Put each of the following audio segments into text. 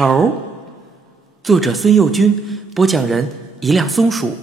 头，作者孙幼军，播讲人一辆松鼠。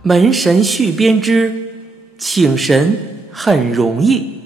门神续编织，请神很容易。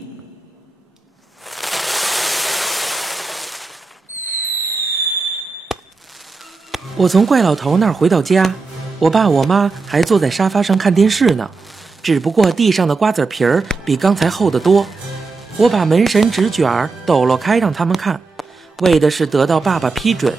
我从怪老头那儿回到家，我爸我妈还坐在沙发上看电视呢，只不过地上的瓜子皮儿比刚才厚得多。我把门神纸卷儿抖落开让他们看，为的是得到爸爸批准。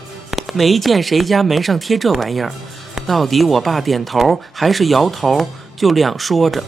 没见谁家门上贴这玩意儿，到底我爸点头还是摇头，就两说着。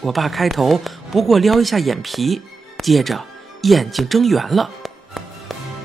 我爸开头不过撩一下眼皮，接着眼睛睁圆了。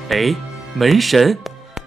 哎，门神，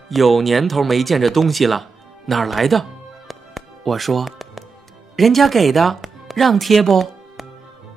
有年头没见这东西了，哪儿来的？我说，人家给的，让贴不？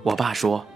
我爸说。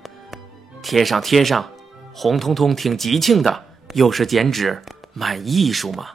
贴上贴上，红彤彤挺吉庆的，又是剪纸，蛮艺术嘛。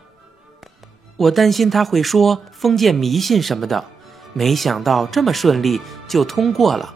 我担心他会说封建迷信什么的，没想到这么顺利就通过了，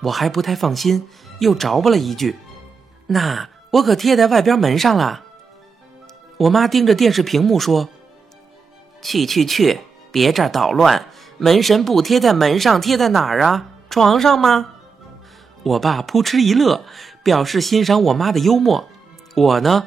我还不太放心，又着吧了一句：“那我可贴在外边门上了。”我妈盯着电视屏幕说：“去去去，别这儿捣乱！门神不贴在门上，贴在哪儿啊？床上吗？”我爸扑哧一乐。表示欣赏我妈的幽默，我呢，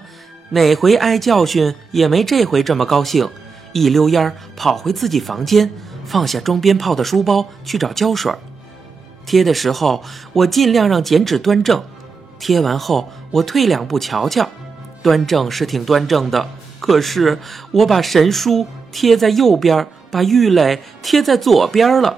哪回挨教训也没这回这么高兴，一溜烟儿跑回自己房间，放下装鞭炮的书包去找胶水。贴的时候，我尽量让剪纸端正。贴完后，我退两步瞧瞧，端正是挺端正的，可是我把神书贴在右边，把玉垒贴在左边了，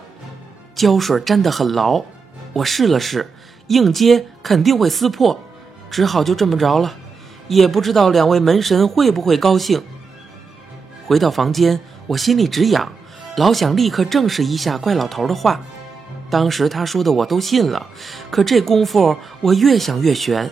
胶水粘得很牢。我试了试。硬接肯定会撕破，只好就这么着了，也不知道两位门神会不会高兴。回到房间，我心里直痒，老想立刻证实一下怪老头的话。当时他说的我都信了，可这功夫我越想越悬。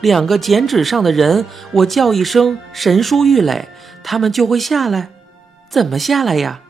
两个剪纸上的人，我叫一声“神书玉垒”，他们就会下来？怎么下来呀？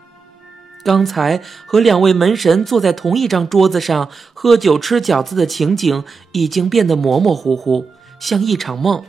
刚才和两位门神坐在同一张桌子上喝酒吃饺子的情景，已经变得模模糊糊，像一场梦。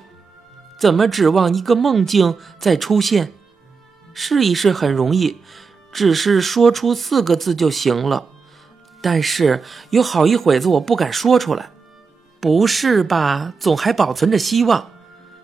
怎么指望一个梦境再出现？试一试很容易，只是说出四个字就行了。但是有好一会子我不敢说出来。不是吧？总还保存着希望。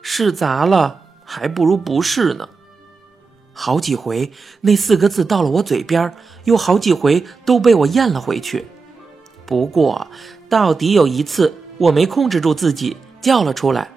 试砸了，还不如不试呢。好几回，那四个字到了我嘴边，又好几回都被我咽了回去。不过，到底有一次，我没控制住自己，叫了出来：“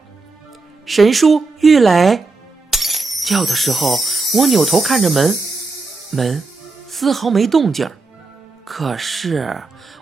神书玉垒。”叫的时候，我扭头看着门，门丝毫没动静。可是，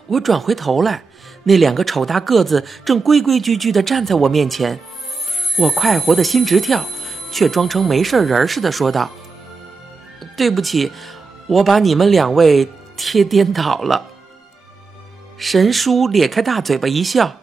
我转回头来，那两个丑大个子正规规矩矩地站在我面前。我快活的心直跳，却装成没事人似的说道。对不起，我把你们两位贴颠倒了。神叔咧开大嘴巴一笑，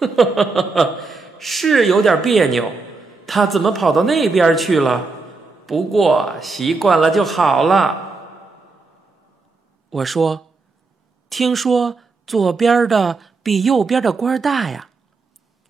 呵呵呵呵是有点别扭。他怎么跑到那边去了？不过习惯了就好了。我说，听说左边的比右边的官大呀。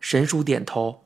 神叔点头。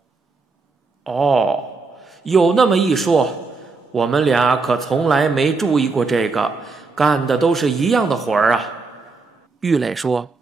哦，有那么一说。我们俩可从来没注意过这个，干的都是一样的活儿啊。玉磊说：“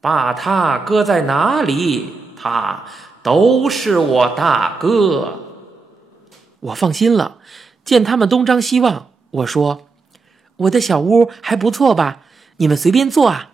把他搁在哪里，他都是我大哥。”我放心了。见他们东张西望，我说：“我的小屋还不错吧？你们随便坐啊。”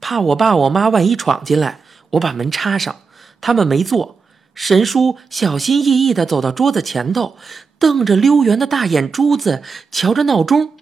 怕我爸我妈万一闯进来，我把门插上。他们没坐。神叔小心翼翼地走到桌子前头，瞪着溜圆的大眼珠子，瞧着闹钟。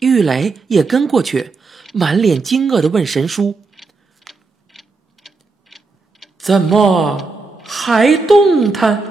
玉磊也跟过去，满脸惊愕地问神叔：“怎么还动弹？”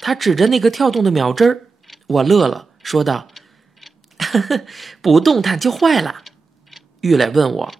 他指着那个跳动的秒针儿，我乐了，说道：“ 不动弹就坏了。”玉磊问我：“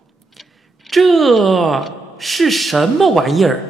这？”是什么玩意儿？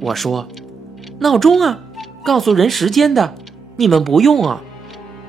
我说，闹钟啊，告诉人时间的。你们不用啊？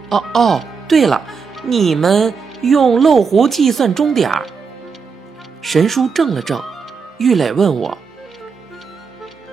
哦哦，对了，你们用漏壶计算钟点儿。神叔怔了怔，玉磊问我：“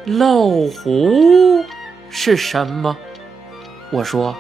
漏壶是什么？”我说：“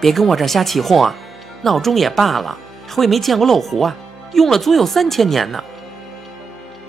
别跟我这瞎起哄啊！闹钟也罢了，我也没见过漏壶啊？用了足有三千年呢。”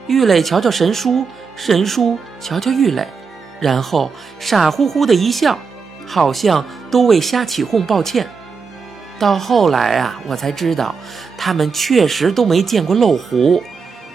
玉磊瞧瞧神叔，神叔瞧瞧玉磊，然后傻乎乎的一笑，好像都为瞎起哄抱歉。到后来啊，我才知道，他们确实都没见过漏壶，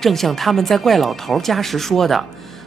正像他们在怪老头家时说的，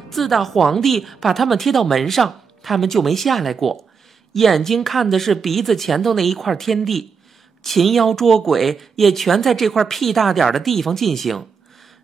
自打皇帝把他们贴到门上，他们就没下来过，眼睛看的是鼻子前头那一块天地，擒妖捉鬼也全在这块屁大点的地方进行。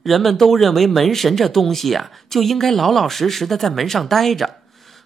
人们都认为门神这东西啊，就应该老老实实的在门上待着，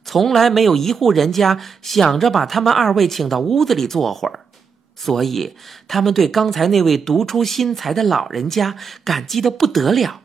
从来没有一户人家想着把他们二位请到屋子里坐会儿。所以，他们对刚才那位独出心裁的老人家感激的不得了。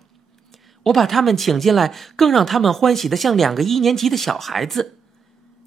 我把他们请进来，更让他们欢喜的像两个一年级的小孩子。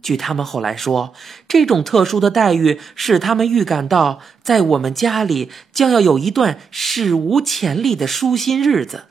据他们后来说，这种特殊的待遇使他们预感到，在我们家里将要有一段史无前例的舒心日子。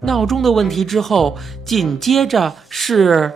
闹钟的问题之后，紧接着是：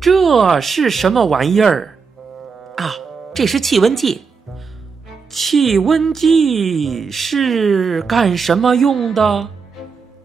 这是什么玩意儿？啊！这是气温计，气温计是干什么用的？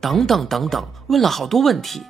等等等等，问了好多问题。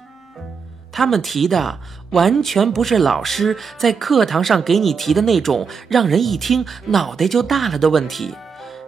他们提的完全不是老师在课堂上给你提的那种让人一听脑袋就大了的问题，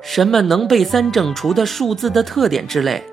什么能背三整除的数字的特点之类。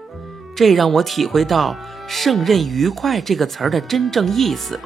这让我体会到“胜任愉快”这个词儿的真正意思。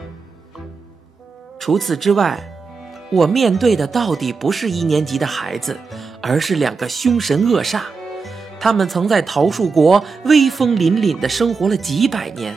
除此之外。我面对的到底不是一年级的孩子，而是两个凶神恶煞。他们曾在桃树国威风凛凛地生活了几百年，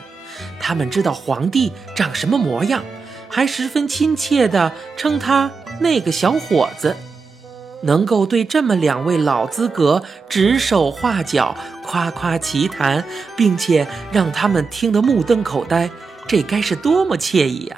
他们知道皇帝长什么模样，还十分亲切地称他那个小伙子。能够对这么两位老资格指手画脚、夸夸其谈，并且让他们听得目瞪口呆，这该是多么惬意呀！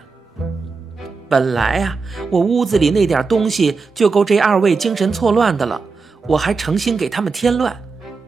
本来啊，我屋子里那点东西就够这二位精神错乱的了，我还诚心给他们添乱。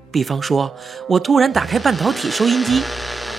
比方说，我突然打开半导体收音机，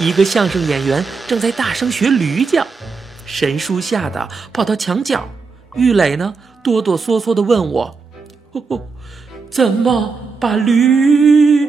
一个相声演员正在大声学驴叫，神叔吓得跑到墙角，玉磊呢哆哆嗦嗦地问我：“怎么把驴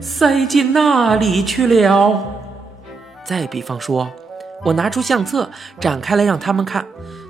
塞进那里去了？”再比方说。我拿出相册，展开来让他们看，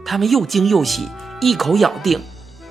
他们又惊又喜，一口咬定：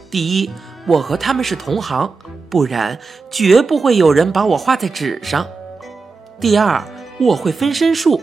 第一，我和他们是同行，不然绝不会有人把我画在纸上；第二，我会分身术，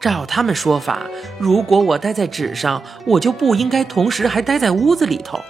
照他们说法，如果我待在纸上，我就不应该同时还待在屋子里头。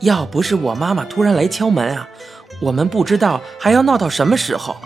要不是我妈妈突然来敲门啊，我们不知道还要闹到什么时候。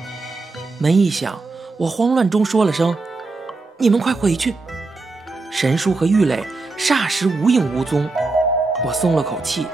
门一响，我慌乱中说了声。你们快回去！神叔和玉磊霎时无影无踪，我松了口气，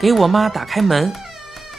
给我妈打开门。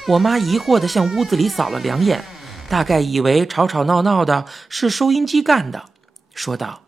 我妈疑惑地向屋子里扫了两眼，大概以为吵吵闹闹的是收音机干的，说道：“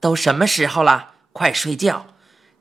都什么时候了？快睡觉！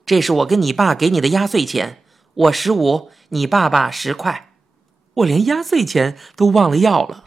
这是我跟你爸给你的压岁钱，我十五，你爸爸十块。我连压岁钱都忘了要了。”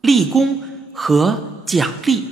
立功。和奖励，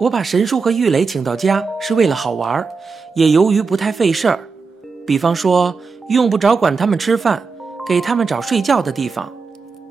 我把神叔和玉磊请到家是为了好玩，也由于不太费事儿。比方说，用不着管他们吃饭，给他们找睡觉的地方。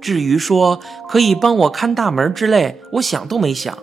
至于说可以帮我看大门之类，我想都没想。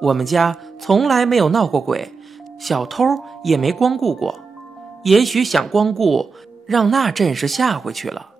我们家从来没有闹过鬼，小偷也没光顾过。也许想光顾，让那阵势吓回去了。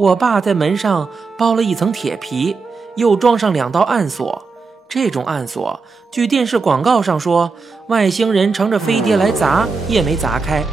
我爸在门上包了一层铁皮，又装上两道暗锁。这种暗锁，据电视广告上说，外星人乘着飞碟来砸也没砸开。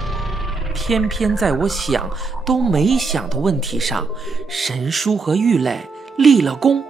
偏偏在我想都没想的问题上，神叔和玉磊立了功。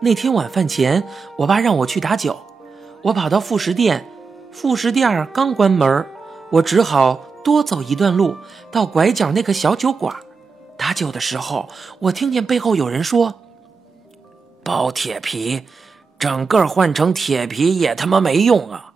那天晚饭前，我爸让我去打酒，我跑到副食店，副食店刚关门，我只好多走一段路，到拐角那个小酒馆。打酒的时候，我听见背后有人说：“包铁皮，整个换成铁皮也他妈没用啊！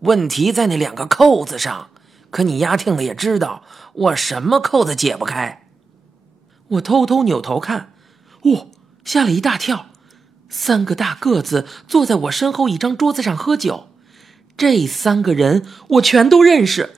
问题在那两个扣子上，可你丫听了也知道，我什么扣子解不开。我偷偷扭头看，哦，吓了一大跳。三个大个子坐在我身后一张桌子上喝酒，这三个人我全都认识。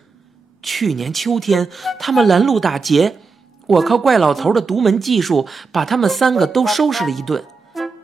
去年秋天他们拦路打劫，我靠怪老头的独门技术把他们三个都收拾了一顿。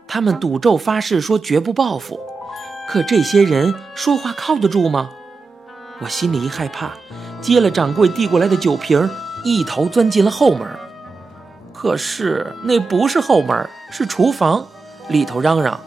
他们赌咒发誓说绝不报复，可这些人说话靠得住吗？我心里一害怕，接了掌柜递过来的酒瓶，一头钻进了后门。可是那不是后门，是厨房。里头嚷嚷：“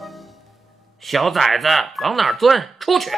小崽子，往哪钻？出去！”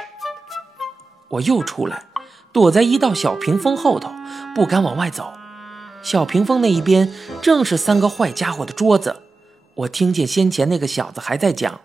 我又出来，躲在一道小屏风后头，不敢往外走。小屏风那一边正是三个坏家伙的桌子。我听见先前那个小子还在讲：“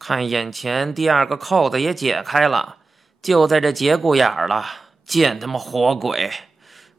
看眼前第二个扣子也解开了，就在这节骨眼儿了。见他妈活鬼，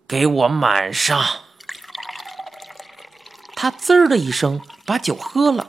给我满上！”他滋儿的一声。把酒喝了，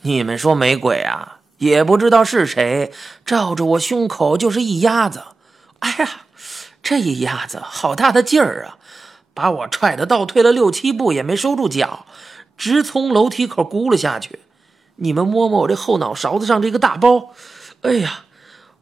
你们说没鬼啊？也不知道是谁，照着我胸口就是一鸭子。哎呀，这一鸭子好大的劲儿啊！把我踹得倒退了六七步，也没收住脚，直从楼梯口咕噜下去。你们摸摸我这后脑勺子上这个大包，哎呀，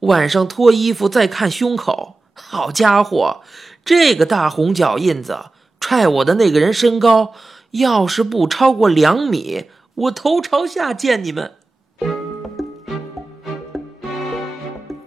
晚上脱衣服再看胸口，好家伙，这个大红脚印子！踹我的那个人身高要是不超过两米，我头朝下见你们。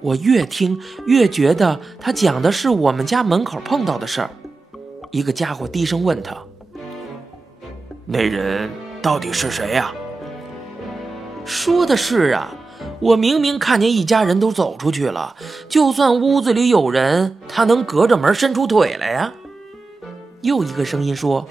我越听越觉得他讲的是我们家门口碰到的事儿。一个家伙低声问他：“那人到底是谁呀？”说的是啊，我明明看见一家人都走出去了，就算屋子里有人，他能隔着门伸出腿来呀？又一个声音说：“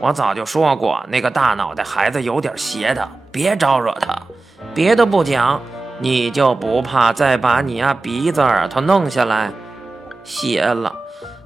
我早就说过，那个大脑袋孩子有点邪的，别招惹他。别的不讲，你就不怕再把你丫鼻子耳朵弄下来？邪了，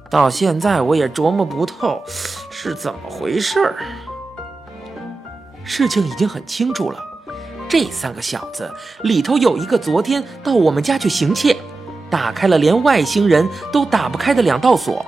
到现在我也琢磨不透是怎么回事儿。事情已经很清楚了，这三个小子里头有一个昨天到我们家去行窃，打开了连外星人都打不开的两道锁。”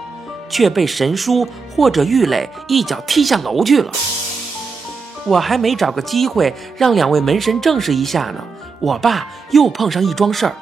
却被神叔或者玉磊一脚踢下楼去了。我还没找个机会让两位门神证实一下呢，我爸又碰上一桩事儿。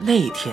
那天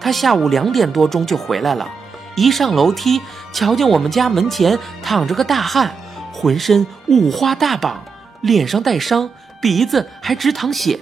他下午两点多钟就回来了，一上楼梯，瞧见我们家门前躺着个大汉，浑身五花大绑，脸上带伤，鼻子还直淌血。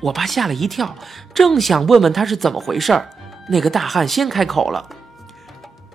我爸吓了一跳，正想问问他是怎么回事儿，那个大汉先开口了。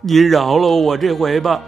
您饶了我这回吧，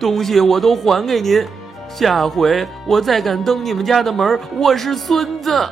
东西我都还给您。下回我再敢登你们家的门，我是孙子。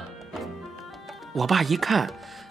我爸一看，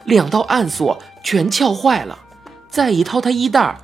两道暗锁全撬坏了，再一掏他衣袋，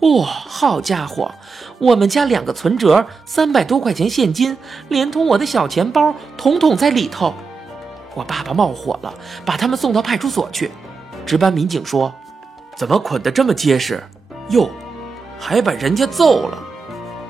哇，好家伙，我们家两个存折、三百多块钱现金，连同我的小钱包，统统在里头。我爸爸冒火了，把他们送到派出所去。值班民警说：“怎么捆得这么结实？哟。”还把人家揍了，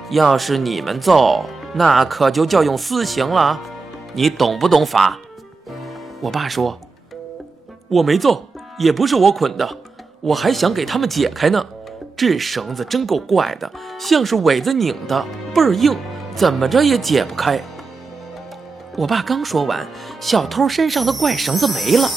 要是你们揍，那可就叫用私刑了。你懂不懂法？我爸说：“我没揍，也不是我捆的，我还想给他们解开呢。这绳子真够怪的，像是苇子拧的，倍儿硬，怎么着也解不开。”我爸刚说完，小偷身上的怪绳子没了，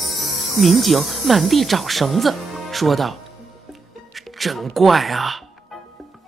民警满地找绳子，说道：“真怪啊。”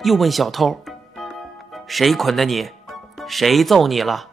又问小偷：“谁捆的你？谁揍你了？”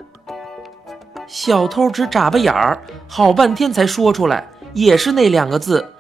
小偷只眨巴眼儿，好半天才说出来，也是那两个字：“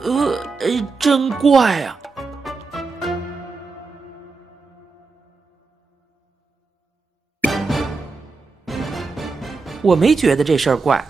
呃，真怪啊！”我没觉得这事儿怪。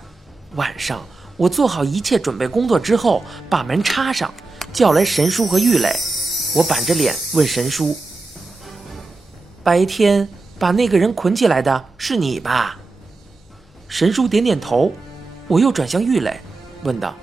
晚上我做好一切准备工作之后，把门插上，叫来神叔和玉磊。我板着脸问神叔：“白天把那个人捆起来的是你吧？”神叔点点头。我又转向玉磊，问道：“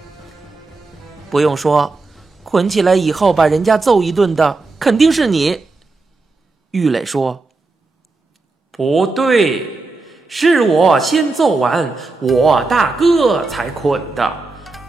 不用说，捆起来以后把人家揍一顿的肯定是你。”玉磊说：“不对，是我先揍完我大哥才捆的。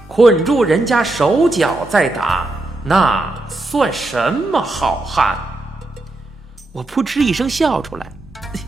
捆住人家手脚再打，那算什么好汉？我扑哧一声笑出来，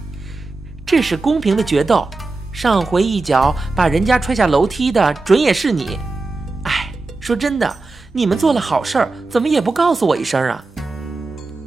这是公平的决斗。上回一脚把人家踹下楼梯的，准也是你。哎，说真的，你们做了好事儿，怎么也不告诉我一声啊？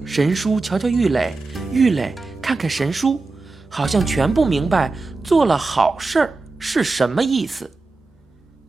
神叔瞧瞧玉磊，玉磊看看神叔，好像全不明白做了好事儿是什么意思。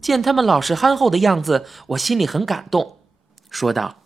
见他们老实憨厚的样子，我心里很感动，说道：“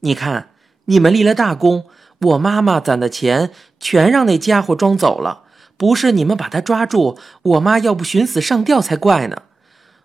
你看，你们立了大功，我妈妈攒的钱全让那家伙装走了。”不是你们把他抓住，我妈要不寻死上吊才怪呢。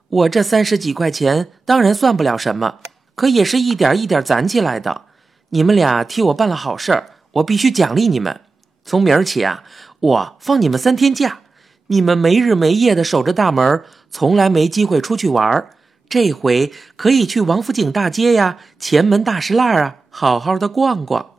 我这三十几块钱当然算不了什么，可也是一点一点攒起来的。你们俩替我办了好事儿，我必须奖励你们。从明儿起啊，我放你们三天假，你们没日没夜的守着大门，从来没机会出去玩儿。这回可以去王府井大街呀、前门大石栏啊，好好的逛逛。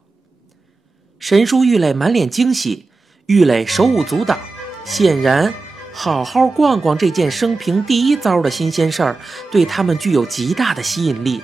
神叔玉磊满脸惊喜。玉磊手舞足蹈，显然好好逛逛这件生平第一遭的新鲜事儿，对他们具有极大的吸引力。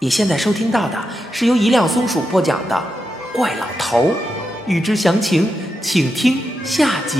你现在收听到的是由一辆松鼠播讲的《怪老头》，欲知详情，请听下集。